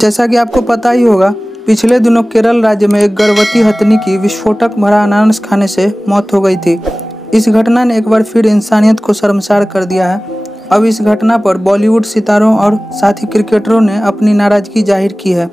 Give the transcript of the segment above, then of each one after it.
जैसा कि आपको पता ही होगा, पिछले दिनों केरल राज्य में एक गर्भवती हथनी की विस्फोटक भरा अनानास खाने से मौत हो गई थी। इस घटना ने एक बार फिर इंसानियत को शर्मसार कर दिया है। अब इस घटना पर बॉलीवुड सितारों और साथी क्रिकेटरों ने अपनी नाराज़गी ज़ाहिर की है।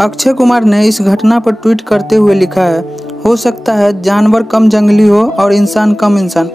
अक्षय कुमार ने इस घटना पर ट्वीट करते हुए लिखा है, हो सकता है जानवर कम जंगली हो और इंसान कम इंसान।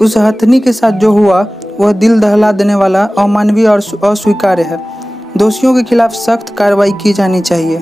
उस हथनी के साथ जो हुआ, वह दिल दहला देने वाला, अमानवीय और अस्वीकार्य है। दोषियों के खिलाफ सख्त कार्रवाई की जानी चाहिए।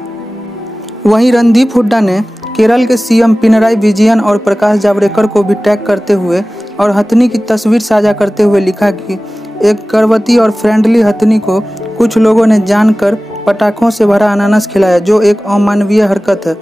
वहीं रणदीप हुड्डा ने केरल के सीएम पिनराई विजयन और प्रकाश जावड़ेकर को भी टैग करते हुए और हथनी की तस्वीर साझा करते हुए लिखा कि एक गर्भवती और फ्रेंडली हथनी को कुछ लोगों ने जानकर पटाखों से भरा अनानास खिलाया, जो एक अमानवीय हरकत है।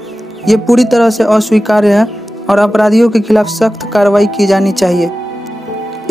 ये पूरी तरह से अस्वीकार्य है और अपराधियों के खिलाफ सख्त कार्रवाई की जानी चाहिए।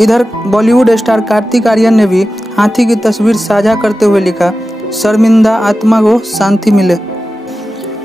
इधर बॉलीवुड स्टार कार्तिक आर्यन ने भी हाथी की तस्वीर साझा करते हुए लिखा शर्मिंदा आत्मा को शांति मिले।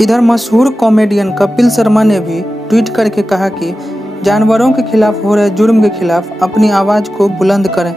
इधर मशहूर कॉमेडियन कपिल शर्मा ने भी ट्वीट करके कहा कि जानवरों के खिलाफ हो रहे जुर्म के खिलाफ अपनी आवाज़ को बुलंद करें।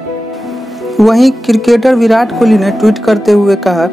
वहीं क्रिकेटर विराट कोहली ने ट्वीट करते हुए कहा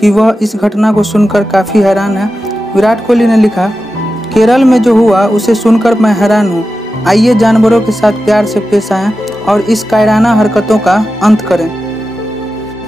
कि वह इस घटना को सुनकर काफ़ी हैरान है। विराट कोहली ने लिखा, केरल में जो हुआ, उसे सुनकर मैं हैरान हूँ। आइए जानवरों के साथ प्यार से पेश आएँ और इस कायराना हरकतों का अंत करें।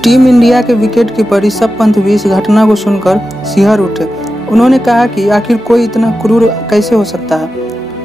टीम इंडिया के विकेट कीपर ऋषभ पंत भी इस घटना को सुनकर सिहर उठे। उन्होंने कहा कि आखिर कोई इतना क्रूर कैसे हो सकता है?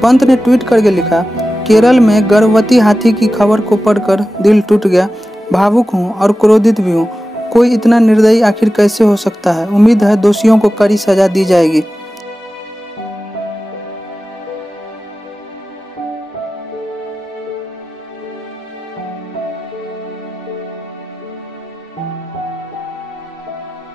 पंत ने ट्वीट करके लिखा, केरल में गर्भवती हाथी की खबर को पढ़कर दिल टूट गया। भावुक हूँ और क्रोधित भी हूँ। कोई इतना निर्दयी आखिर कैसे हो सकता है? उम्मीद है दोषियों को कड़ी सजा दी जाएगी।